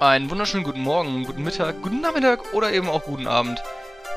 Einen wunderschönen guten Morgen, guten Mittag, guten Nachmittag oder eben auch guten Abend.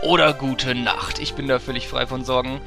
Oder gute Nacht. Ich bin da völlig frei von Sorgen.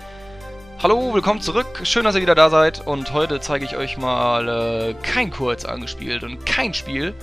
Hallo, willkommen zurück. Schön, dass ihr wieder da seid. Und heute zeige ich euch mal äh, kein Kurz angespielt und kein Spiel.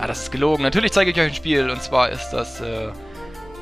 Ah, das ist gelogen. Natürlich zeige ich euch ein Spiel. Und zwar ist das äh,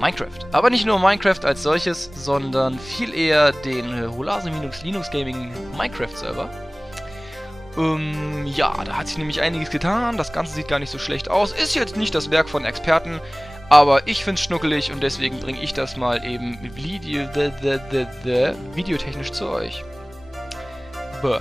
Minecraft. Aber nicht nur Minecraft als solches, sondern viel eher den äh, Holase Linux Gaming Minecraft Server. Ähm, ja, da hat sich nämlich einiges getan. Das Ganze sieht gar nicht so schlecht aus. Ist jetzt nicht das Werk von Experten, aber ich finde es schnuckelig und deswegen bringe ich das mal eben Video, the, the, the, the, videotechnisch zu euch. Bäh.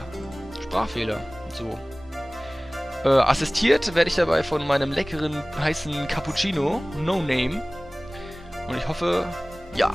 Sprachfehler so. Äh, assistiert werde ich dabei von meinem leckeren, heißen Cappuccino, No Name. Und ich hoffe, ja,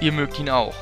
ihr mögt ihn auch.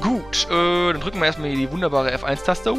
Gut, äh, dann drücken wir erstmal hier die wunderbare F1-Taste.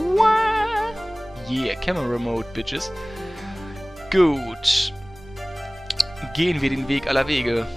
Yeah, Camera Mode, Bitches. Gut. Gehen wir den Weg aller Wege.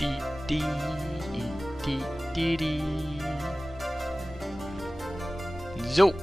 Die, die, die, die, die, So.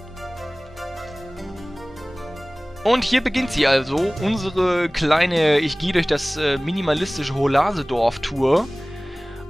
Und hier beginnt sie also, unsere kleine Ich gehe durch das äh, minimalistische Holasedorf-Tour.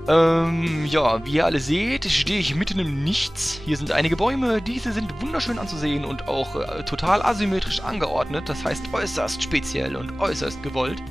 Ähm, ja, wie ihr alle seht, stehe ich mitten im Nichts. Hier sind einige Bäume, diese sind wunderschön anzusehen und auch äh, total asymmetrisch angeordnet. Das heißt äußerst speziell und äußerst gewollt.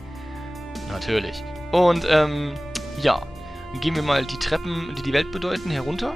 Natürlich. Und, ähm, ja, gehen wir mal die Treppen, die die Welt bedeuten, herunter.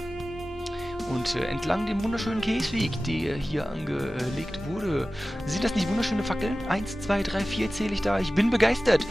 Und äh, entlang dem wunderschönen Käseweg, der hier angelegt wurde. Sind das nicht wunderschöne Fackeln? Eins, zwei, drei, vier zähle ich da. Ich bin begeistert.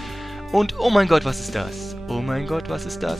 Und oh mein Gott, was ist das? Oh mein Gott, was ist das?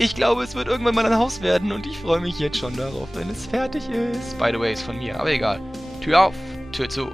Ich glaube, es wird irgendwann mal ein Haus werden und ich freue mich jetzt schon darauf, wenn es fertig ist. By the way, ist von mir, aber egal. Tür auf, Tür zu.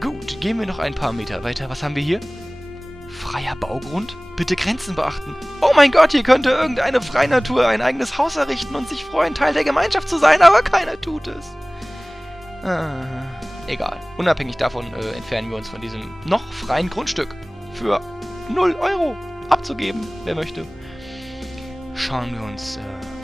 Gut, gehen wir noch ein paar Meter weiter. Was haben wir hier? Freier Baugrund? Bitte Grenzen beachten. Oh mein Gott, hier könnte irgendeine Freinatur ein eigenes Haus errichten und sich freuen, Teil der Gemeinschaft zu sein, aber keiner tut es. Ah, egal. Unabhängig davon äh, entfernen wir uns von diesem noch freien Grundstück. Für 0 Euro abzugeben, wer möchte schauen wir uns äh,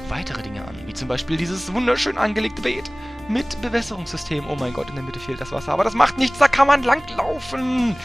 weitere Dinge an, wie zum Beispiel dieses wunderschön angelegte Beet mit Bewässerungssystem. Oh mein Gott, in der Mitte fehlt das Wasser, aber das macht nichts, da kann man langlaufen.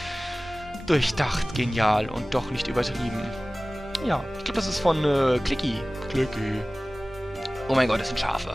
Durchdacht, genial und doch nicht übertrieben. Ja, ich glaube, das ist von äh, Clicky. Clicky. Oh mein Gott, das sind Schafe.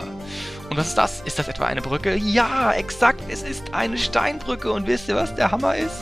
Und was ist das? Ist das etwa eine Brücke? Ja, exakt, es ist eine Steinbrücke. Und wisst ihr, was der Hammer ist?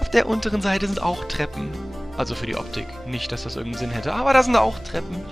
Auf der unteren Seite sind auch Treppen. Also für die Optik. Nicht, dass das irgendeinen Sinn hätte. Aber da sind auch Treppen.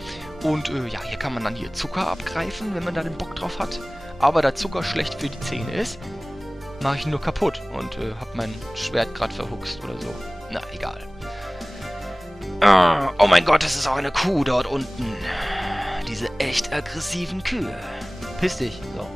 Und äh, ja, hier kann man dann hier Zucker abgreifen, wenn man da den Bock drauf hat. Aber da Zucker schlecht für die Zähne ist, mache ich ihn nur kaputt. Und äh, habe mein Schwert gerade verhuxt oder so. Na, egal. Ah, oh mein Gott, das ist auch eine Kuh dort unten. Diese echt aggressiven Kühe. Piss dich. So.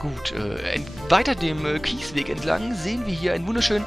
Gut, äh, weiter dem äh, Kiesweg entlang sehen wir hier einen wunderschönen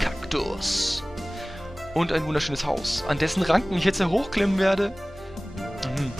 Kaktus. Und ein wunderschönes Haus, an dessen Ranken ich jetzt hochklimmen werde. Mhm.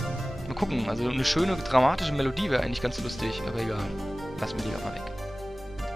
Mal gucken, also eine schöne, dramatische Melodie wäre eigentlich ganz lustig, aber egal. Lass mir die mal weg.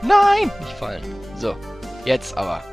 Nein! Nicht fallen. So, jetzt aber.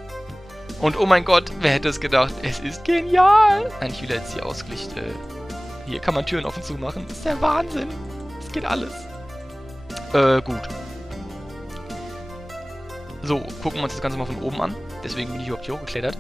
Und oh mein Gott, wer hätte es gedacht? Es ist genial! Eigentlich wieder jetzt hier Ausglicht. Äh, hier kann man Türen offen zu machen. Das ist der Wahnsinn. Es geht alles. Äh, gut. So, gucken wir uns das Ganze mal von oben an. Deswegen bin ich überhaupt hier hochgeklettert.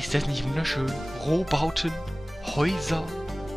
Ist das nicht wunderschön? Rohbauten, Häuser,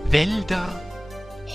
Wälder,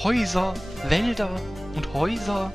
Häuser, Wälder und Häuser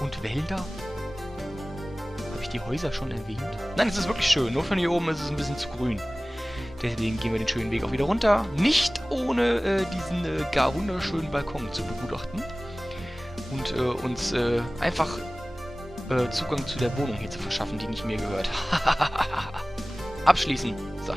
und Wälder. Habe ich die Häuser schon erwähnt? Nein, es ist wirklich schön. Nur von hier oben ist es ein bisschen zu grün. Deswegen gehen wir den schönen Weg auch wieder runter. Nicht ohne äh, diesen äh, gar wunderschönen Balkon zu begutachten. Und äh, uns äh, einfach äh, Zugang zu der Wohnung hier zu verschaffen, die nicht mir gehört. Abschließen. So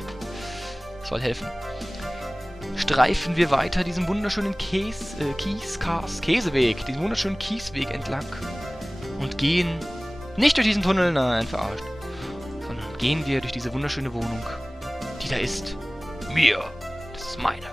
soll helfen. Streifen wir weiter diesen wunderschönen Käse, äh, Kies, Kas, Käseweg, diesen wunderschönen Kiesweg entlang und gehen nicht durch diesen Tunnel, nein, verarscht, sondern gehen wir durch diese wunderschöne Wohnung, die da ist. Mir, das ist meine.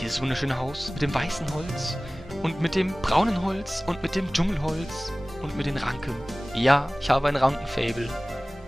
Dieses wunderschöne Haus mit dem weißen Holz und mit dem braunen Holz und mit dem Dschungelholz und mit den Ranken. Ja, ich habe ein Rankenfable.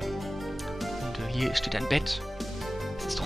Und äh, hier steht ein Bett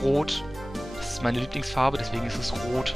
rot. Das ist meine Lieblingsfarbe, deswegen ist es rot.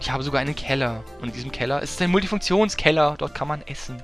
Ich habe sogar einen Keller. Und in diesem Keller ist es ein Multifunktionskeller. Dort kann man essen.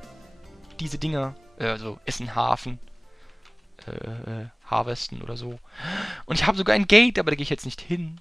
diese Dinger. Äh, so Essenhafen. Äh, äh, Harvesten oder so. Und ich habe sogar ein Gate, aber da gehe ich jetzt nicht hin.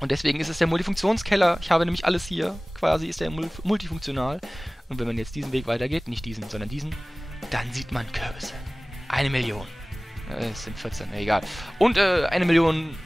Und deswegen ist es der Multifunktionskeller. Ich habe nämlich alles hier. Quasi ist der multifunktional. Und wenn man jetzt diesen Weg weitergeht, nicht diesen, sondern diesen, dann sieht man Kürbisse. Eine Million. Äh, es sind 14, egal. Und äh, eine Million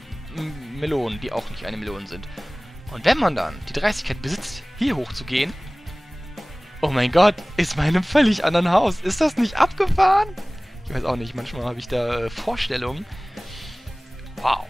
Melonen, die auch nicht eine Million sind. Und wenn man dann die Dreistigkeit besitzt, hier hochzugehen, oh mein Gott, ist man in einem völlig anderen Haus. Ist das nicht abgefahren? Ich weiß auch nicht, manchmal habe ich da äh, Vorstellungen. Wow.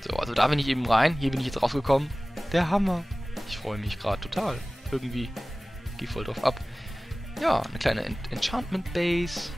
So, also da bin ich eben rein. Hier bin ich jetzt rausgekommen. Der Hammer. Ich freue mich gerade total. Irgendwie. Geh voll drauf ab. Ja, eine kleine Ent Enchantment Base.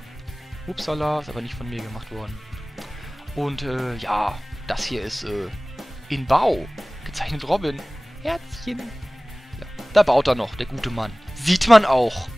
Upsala, ist aber nicht von mir gemacht worden. Und äh, ja, das hier ist äh, in Bau. Gezeichnet Robin. Herzchen. Ja, da baut er noch, der gute Mann. Sieht man auch.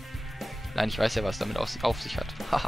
Nein, ich weiß ja, was damit auf, sich hat.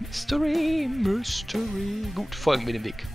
Mystery, Mystery. Gut, folgen wir dem Weg.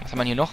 Was haben wir hier noch?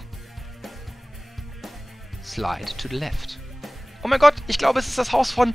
Slide to the left. Oh mein Gott, ich glaube, es ist das Haus von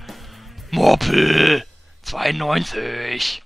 Moppel 92.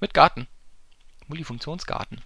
Mit Garten. Multifunktionsgarten.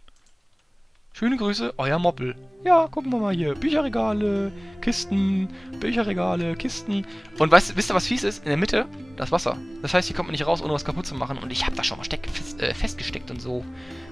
Schöne Grüße, euer Moppel. Ja, gucken wir mal hier. Bücherregale, Kisten, Bücherregale, Kisten. Und weißt, wisst ihr, was fies ist? In der Mitte das Wasser. Das heißt, hier kommt man nicht raus, ohne was kaputt zu machen. Und ich habe da schon mal fest, äh, festgesteckt und so.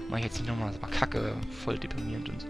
Mach ich jetzt nicht nochmal. Das war kacke. Voll deprimierend und so.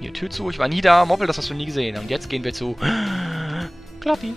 Hier, Tür zu. Ich war nie da. Moppel, das hast du nie gesehen. Und jetzt gehen wir zu... Klappi.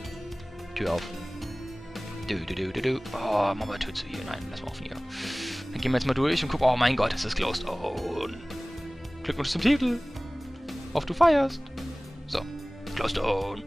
Tür auf. Du, du, du, du, du. Oh, mach mal Tür zu hier. Nein, lass mal offen hier. Dann gehen wir jetzt mal durch und gucken. Oh mein Gott, es ist Glowstone. Glückwunsch zum Titel. Auf du feierst. So, Glowstone.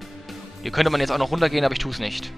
Hier könnte man jetzt auch noch runtergehen, aber ich tue es nicht.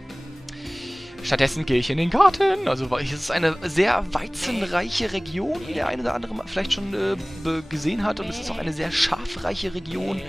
Stattdessen gehe ich in den Garten. Also es ist eine sehr weizenreiche Region, wie der eine oder andere vielleicht schon äh, gesehen hat. Und es ist auch eine sehr schafreiche Region.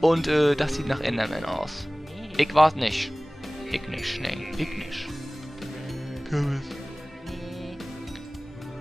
Und äh, das sieht nach Enderman aus. Ich war's nicht. Ich nicht, nee, ich nicht. Kürbis.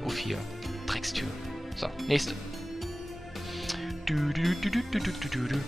Uff, hier. Dreckstür. So, nächste. Du, du, du, du, du, du, du, du.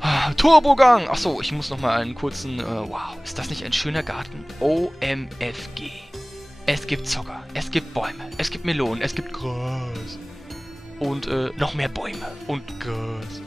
Ah, Turbogang! Achso, ich muss nochmal einen kurzen... Äh, wow, ist das nicht ein schöner Garten? OMFG. Es gibt Zocker, es gibt Bäume, es gibt Melonen, es gibt Gras. Und äh, noch mehr Bäume und Gras.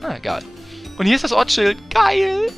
Na, egal. Und hier ist das Ortsschild. Geil!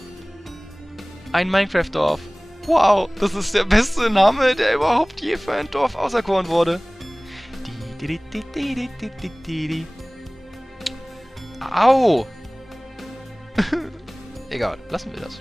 Ein Minecraft-Dorf. Wow, das ist der beste Name, der überhaupt je für ein Dorf auserkoren wurde. Au! Egal, lassen wir das.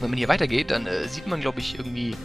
Wenn man hier weitergeht, dann äh, sieht man, glaube ich, irgendwie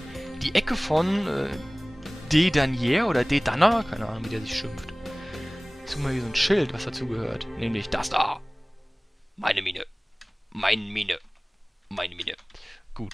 die Ecke von äh, De Danier oder De Danner, keine Ahnung, wie der sich schimpft. Jetzt mal hier so ein Schild, was dazugehört. Nämlich das da. Meine Mine. Meine Mine. Meine Mine. Gut.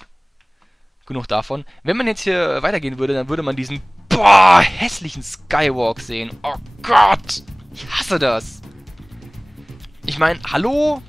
Genug davon. Wenn man jetzt hier weitergehen würde, dann würde man diesen boah, hässlichen Skywalk sehen. Oh Gott! Ich hasse das. Ich meine, hallo?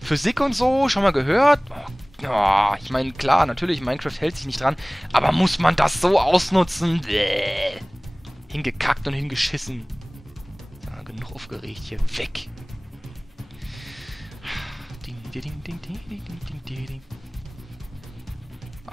Physik und so, schon mal gehört? Oh, oh, ich meine, klar, natürlich, Minecraft hält sich nicht dran, aber muss man das so ausnutzen? Bäh. Hingekackt und hingeschissen. Ja, genug aufgeregt hier. Weg. Ding, ding, ding, ding, ding, ding, ding, ding.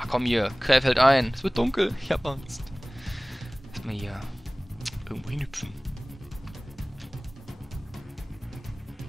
Ach komm hier, Kräf hält ein. Es wird dunkel, ich hab Angst. Erstmal hier irgendwo hinhüpfen.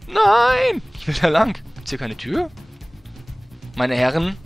Nein! Ich will da lang. Gibt's hier keine Tür? Meine Herren.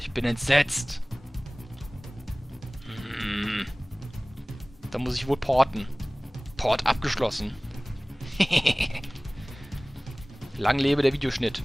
Ich bin entsetzt. Hm. Da muss ich wohl porten. Port abgeschlossen. Lang lebe der Videoschnitt.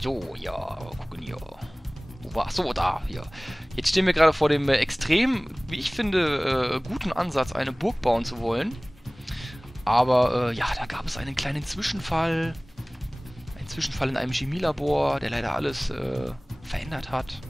So, ja, gucken hier. Wo war So, da, hier. Jetzt stehen wir gerade vor dem äh, extrem, wie ich finde, äh, guten Ansatz, eine Burg bauen zu wollen. Aber, äh, ja, da gab es einen kleinen Zwischenfall. Ein Zwischenfall in einem Chemielabor, der leider alles äh, verändert hat.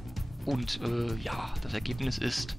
Und, äh, ja, das Ergebnis ist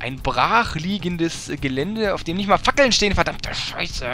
ein brachliegendes Gelände, auf dem nicht mal Fackeln stehen, verdammte Scheiße.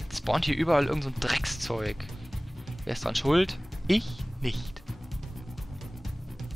Jetzt spawnt hier überall irgend so ein Dreckszeug. Wer ist dran schuld? Ich nicht.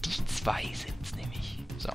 Die zwei sind's nämlich. So.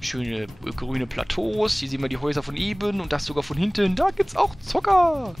schöne äh, grüne Plateaus. Hier sehen wir die Häuser von eben und das sogar von hinten. Da gibt's auch Zucker.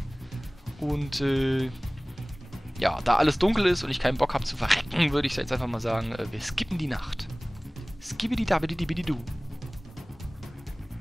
Und, äh, ja, da alles dunkel ist und ich keinen Bock habe zu verrecken, würde ich jetzt einfach mal sagen, äh, wir skippen die Nacht. Skibbidi dabbidi dibbidi du.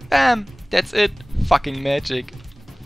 Bam! That's it. Fucking magic.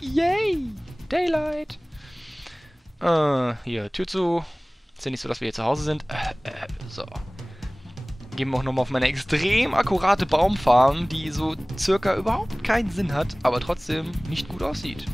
Yay! Daylight. Äh, hier, Tür zu. Ist ja nicht so, dass wir hier zu Hause sind. Äh, äh, so. Gehen wir auch nochmal auf meine extrem akkurate Baumfarm, die so circa überhaupt keinen Sinn hat, aber trotzdem nicht gut aussieht.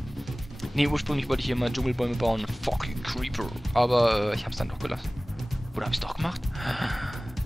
Ne, ursprünglich wollte ich hier mal Dschungelbäume bauen. Fucking Creeper. Aber äh, ich hab's dann doch gelassen. Oder hab ich's doch gemacht?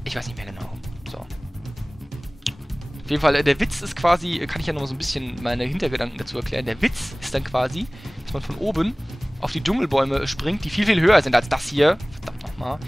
Ich weiß nicht mehr genau. So. Auf jeden Fall, äh, der Witz ist quasi, äh, kann ich ja noch so ein bisschen meine Hintergedanken dazu erklären. Der Witz ist dann quasi, dass man von oben auf die Dschungelbäume springt, die viel, viel höher sind als das hier. Verdammt nochmal.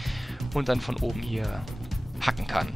Und dann von oben hier hacken kann.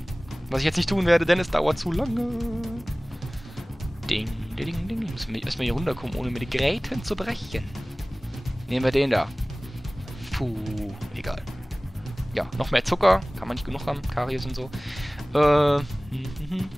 Was ich jetzt nicht tun werde, denn es dauert zu lange. Ding, ding, ding. Ich muss erstmal hier runterkommen, ohne mir die Gräten zu brechen. Nehmen wir den da. Puh, egal. Ja, noch mehr Zucker. Kann man nicht genug haben. Karies und so. Äh, hm, hm, hm.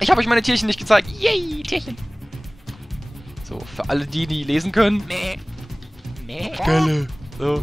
Ich habe euch meine Tierchen nicht gezeigt. Yay, Tierchen. So, für alle die, die lesen können. Mäh. Gelle. So,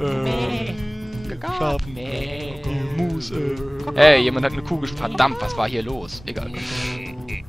Äh, Mäh. Schaf. Mäh. Mus, äh. Ey, jemand hat eine Kuh gesch... Verdammt, was war hier los? Egal.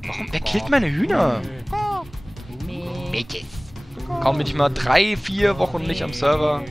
Warum? Wer killt meine Hühner? Kaum bin ich mal drei, vier Wochen nicht am Server.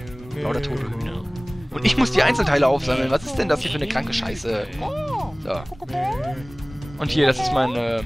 Lauter tote Hühner. Und ich muss die Einzelteile aufsammeln. Was ist denn das hier für eine kranke Scheiße? So. Und hier, das ist mein, äh,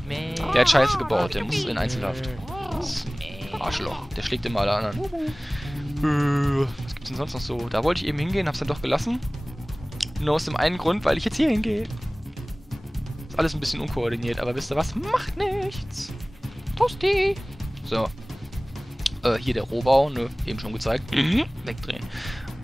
Der hat Scheiße gebaut. Der muss in Einzelhaft. Das Arschloch. Der schlägt immer alle anderen. Äh, was gibt's denn sonst noch so? Da wollte ich eben hingehen, hab's dann doch gelassen. Nur aus dem einen Grund, weil ich jetzt hier hingehe. Ist alles ein bisschen unkoordiniert, aber wisst ihr was? Macht nichts. Tosti. So. Äh, hier der Rohbau, ne? Eben schon gezeigt. Mhm. Wegdrehen.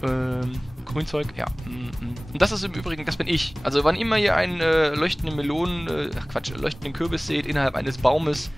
Ähm, Grünzeug, ja. Mhm. Und das ist im Übrigen, das bin ich. Also wann immer ihr einen äh, leuchtenden Melonen, äh, ach Quatsch, leuchtenden Kürbis seht innerhalb eines Baumes,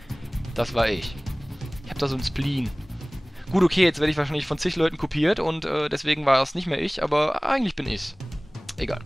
das war ich. Ich hab da so ein Spleen. Gut, okay, jetzt werde ich wahrscheinlich von zig Leuten kopiert und äh, deswegen war es nicht mehr ich, aber eigentlich bin ich's. Egal.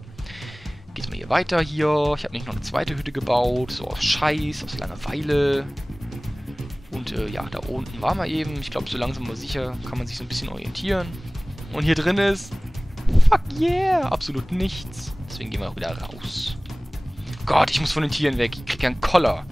Geht's mal hier weiter hier. Ich habe nicht noch eine zweite Hütte gebaut, so aus Scheiß, aus Langeweile. Und äh, ja, da unten war man eben. Ich glaube, so langsam aber sicher kann man sich so ein bisschen orientieren. Und hier drin ist... Fuck yeah! Absolut nichts. Deswegen gehen wir auch wieder raus. Gott, ich muss von den Tieren weg. Ich krieg ja einen Koller.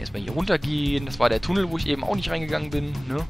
Dann erstmal hier runtergehen. Das war der Tunnel, wo ich eben auch nicht reingegangen bin. Ne?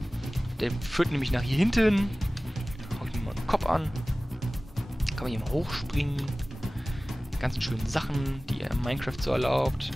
Der führt nämlich nach hier hinten. Hau ich mir mal den Kopf an. Kann man hier mal hochspringen. Ganzen schönen Sachen, die in Minecraft so erlaubt.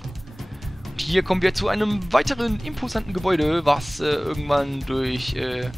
Und hier kommen wir zu einem weiteren imposanten Gebäude, was äh, irgendwann durch, äh,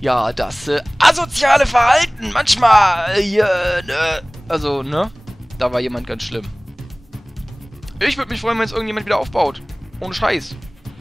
ja, das äh, asoziale Verhalten manchmal hier, ne? Also, ne? Da war jemand ganz schlimm. Ich würde mich freuen, wenn es irgendjemand wieder aufbaut. Ohne Scheiß.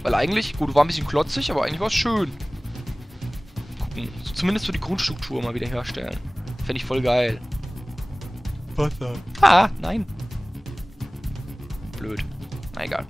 Weil eigentlich, gut, war ein bisschen klotzig, aber eigentlich war es schön. Gucken. So, zumindest so die Grundstruktur mal wieder herstellen. Fände ich voll geil. Wasser. Ah, nein. Blöd. Na egal.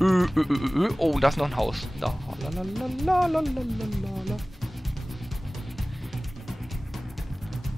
Ö, ö, ö, oh, und da ist noch ein Haus. Da.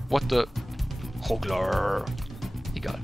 What the... Hogler. Egal.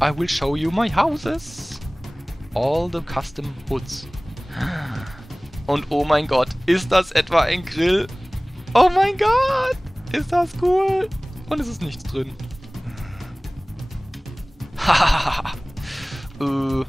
I will show you my houses. All the custom hoods. Und oh mein Gott, ist das etwa ein Grill? Oh mein Gott, ist das cool. Und es ist nichts drin. Hahaha. äh,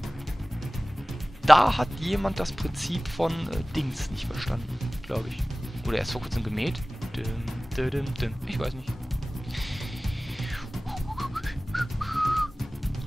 da hat jemand das Prinzip von äh, Dings nicht verstanden, glaube ich. Oder erst vor kurzem gemäht. Dum, dum, dum. Ich weiß nicht.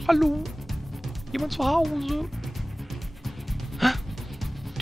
Hallo? Jemand zu Hause?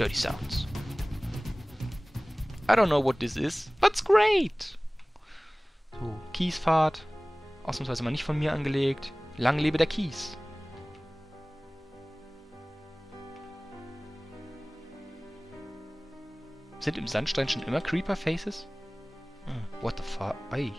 Dirty sounds. I don't know what this is, but it's great. So, Kiesfahrt. Ausnahmsweise mal nicht von mir angelegt. Lang lebe der Kies. Sind im Sandstein schon immer Creeper-Faces? Hm, what the fuck? Ei.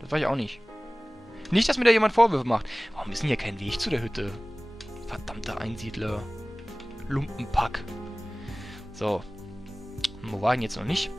Das war ich auch nicht. Nicht, dass mir da jemand Vorwürfe macht. Warum ist denn hier kein Weg zu der Hütte? Verdammter Einsiedler. Lumpenpack. So. Wo war ich denn jetzt noch nicht?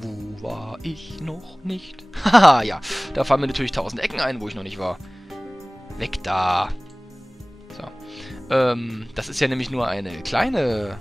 Wo war ich noch nicht? Haha, ja. Da fallen mir natürlich tausend Ecken ein, wo ich noch nicht war. Weg da. Ähm, das ist ja nämlich nur eine kleine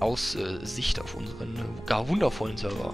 Aussicht auf unseren gar wundervollen Server.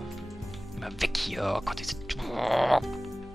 Mal weg hier. Oh Gott, diese...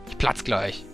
Ich platz gleich.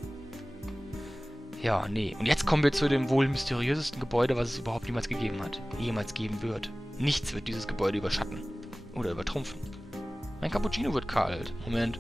Ja, nee. Und jetzt kommen wir zu dem wohl mysteriösesten Gebäude, was es überhaupt jemals gegeben hat. Jemals geben wird. Nichts wird dieses Gebäude überschatten. Oder übertrumpfen. Mein Cappuccino wird kalt. Moment.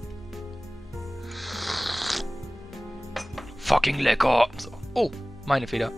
Fucking lecker. So. Oh, meine Feder.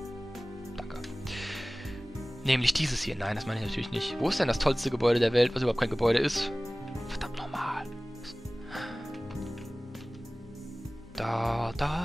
Danke. Nämlich dieses hier. Nein, das meine ich natürlich nicht. Wo ist denn das tollste Gebäude der Welt, was überhaupt kein Gebäude ist? Verdammt nochmal. Da, da, da,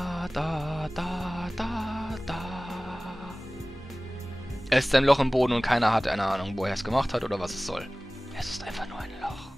Es ist ein Loch im Boden und keiner hat eine Ahnung, wo er es gemacht hat oder was es soll. Es ist einfach nur ein Loch.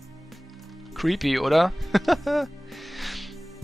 Creepy, oder?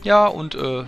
ja, und äh,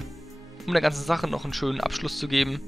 um der ganzen Sache noch einen schönen Abschluss zu geben.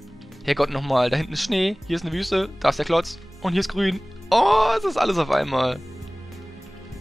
Herrgott nochmal, da hinten ist Schnee, hier ist eine Wüste, da ist der Klotz und hier ist grün. Oh, es ist alles auf einmal.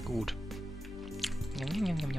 Gut.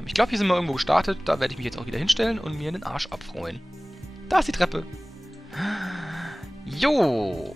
Ich glaube, hier sind wir irgendwo gestartet. Da werde ich mich jetzt auch wieder hinstellen und mir den Arsch abfreuen. Da ist die Treppe. Jo.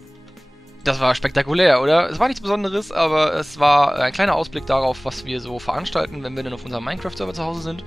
Das war spektakulär, oder? Es war nichts Besonderes, aber es war ein kleiner Ausblick darauf, was wir so veranstalten, wenn wir dann auf unserem Minecraft-Server zu Hause sind.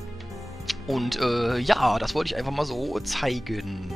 Und äh, ja, das wollte ich einfach mal so zeigen.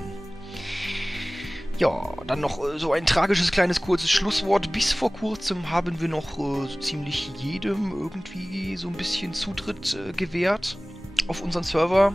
Ja, dann noch äh, so ein tragisches kleines kurzes Schlusswort. Bis vor kurzem haben wir noch äh, so ziemlich jedem irgendwie so ein bisschen Zutritt äh, gewährt auf unseren Server.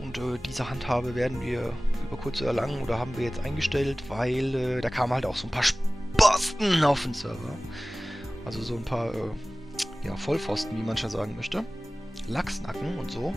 Und äh, diese Handhabe werden wir über kurz oder lang oder haben wir jetzt eingestellt, weil äh, da kamen halt auch so ein paar Spasten auf den Server. Also so ein paar äh, ja, Vollpfosten, wie mancher sagen möchte. Lachsnacken und so.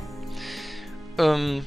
Ähm,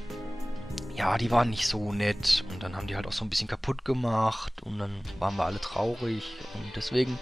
ja, die waren nicht so nett und dann haben die halt auch so ein bisschen kaputt gemacht und dann waren wir alle traurig und deswegen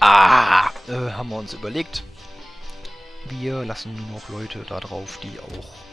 ah, äh, haben wir uns überlegt, wir lassen nur noch Leute da drauf, die auch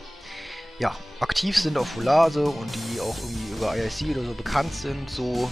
ja, aktiv sind auf Volase und die auch irgendwie über IIC oder so bekannt sind, so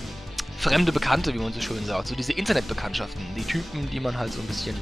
fremde Bekannte, wie man so schön sagt, so diese Internetbekanntschaften, die Typen, die man halt so ein bisschen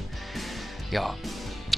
ja,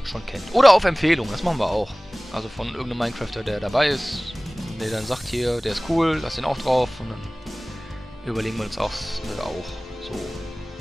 schon kennt. Oder auf Empfehlung, das machen wir auch. Also von irgendeinem Minecrafter, der dabei ist, der dann sagt hier, der ist cool, lass den auch drauf und dann überlegen wir uns auch, äh, auch so.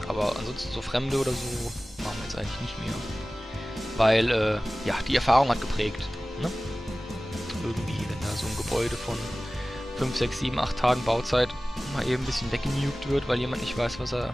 Aber ansonsten so Fremde oder so machen wir jetzt eigentlich nicht mehr. Weil, äh, ja, die Erfahrung hat geprägt. Ne? Irgendwie, wenn da so ein Gebäude von 5, 6, 7, 8 Tagen Bauzeit mal eben ein bisschen weggenugt wird, weil jemand nicht weiß, was er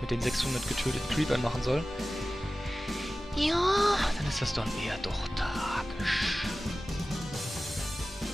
mit den 600 getöteten Creepern machen soll. Ja, dann ist das doch eher doch tragisch.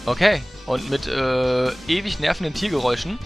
Okay, und mit äh, ewig nervenden Tiergeräuschen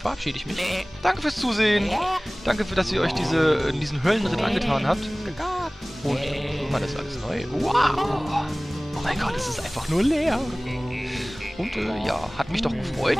verabschiede ich mich. Danke fürs Zusehen. Danke für, dass ihr euch diese, in diesen Höllenritt angetan habt. Und, äh, guck mal, das ist alles neu. Wow. Oh mein Gott, es ist einfach nur leer. Und, äh, ja, hat mich doch gefreut.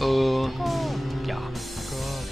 Äh, ja.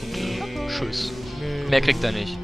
Und, äh, tschüss. Mehr kriegt er nicht.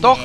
Doch!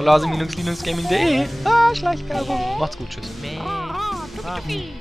Lase-linux-gaming.de Ah, Schleichwerbung. Macht's gut, tschüss. Ah, tupi,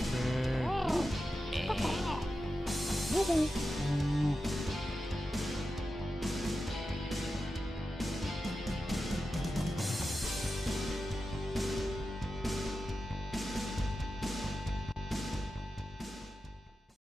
tupi.